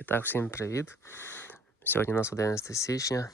І так, всім привіт. Сьогодні у нас 11 січня.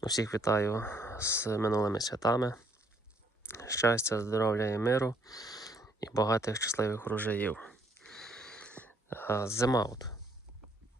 Усіх вітаю з минулими святами. Щастя, здоров'я і миру і багатих щасливих урожаїв. А, Зима от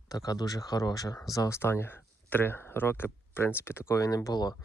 така дуже хороша. За останні три роки, в принципі, такої не було.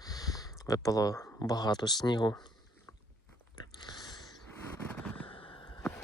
Випало багато снігу.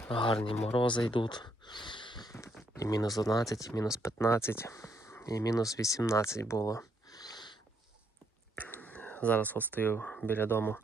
Гарні морози йдуть. І мінус 11, і мінус 15, і мінус 18 було. Зараз от стою біля дому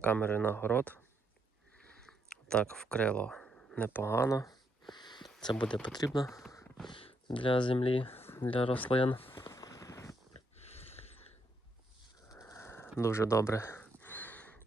камери на город. Так, вкрило непогано. Це буде потрібно для землі, для рослин. Дуже добре,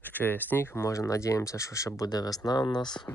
що є сніг. Може, надіємося, що ще буде весна у нас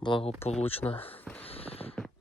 благополучна.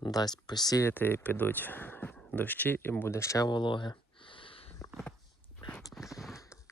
Дасть посіяти і підуть дощі і буде ще вологе.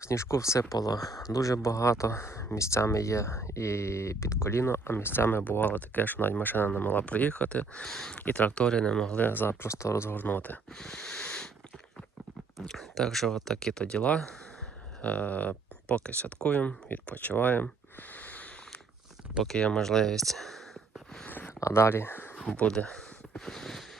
Сніжку всипало дуже багато. Місцями є і під коліно, а місцями бувало таке, що навіть машина не могла проїхати, і трактори не могли запросто розгорнути. Так що такі то діла. Е, поки святкуємо, відпочиваємо, поки є можливість. А далі буде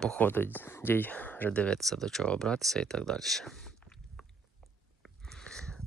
по ходу дій вже дивитися до чого братися і так далі.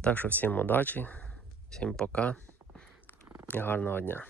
Так що всім удачі, всім пока і гарного дня.